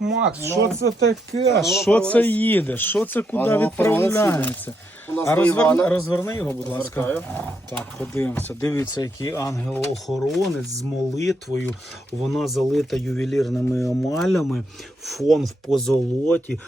Макс, Ну, що це таке? Що це їде? Що це куди відправляється? У нас А до розверни, Івана. розверни його, будь ласка. Звертаю. Так, подивимося. Дивіться, який ангел-охоронець з молитвою. Вона залита ювелірними емалями, фон в позолоті,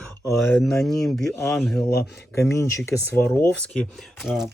на німбі ангела камінчики Сваровські.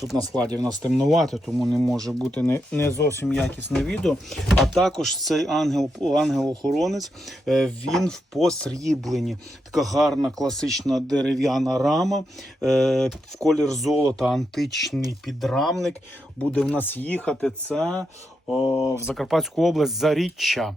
Тут на складі в нас темнувати, тому не може бути не, не зовсім якісне відео. А також цей ангел, ангел-охоронець, е, він в посрібленні. Така гарна класична дерев'яна рама, е, в колір золота, античний підрамник. Буде в нас їхати. Це о, в Закарпатську область Заріччя.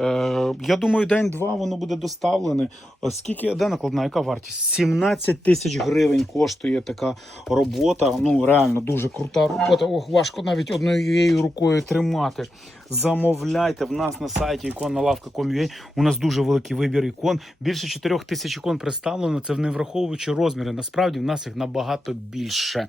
Е, я думаю, день-два воно буде доставлене. Е, Скільки де накладна? Яка вартість? 17 тисяч гривень коштує така робота. Ну реально дуже крута робота. Ох, важко навіть однією рукою тримати. Замовляйте в нас на сайті іконна лавка.com.ua. У нас дуже великий вибір ікон. Більше 4 тисяч ікон представлено. Це не враховуючи розміри. Насправді в нас їх набагато більше.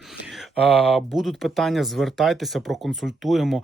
Будуть питання, звертайтеся, проконсультуємо,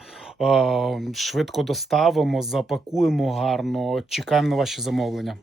швидко доставимо, запакуємо гарно. Чекаємо на ваші замовлення.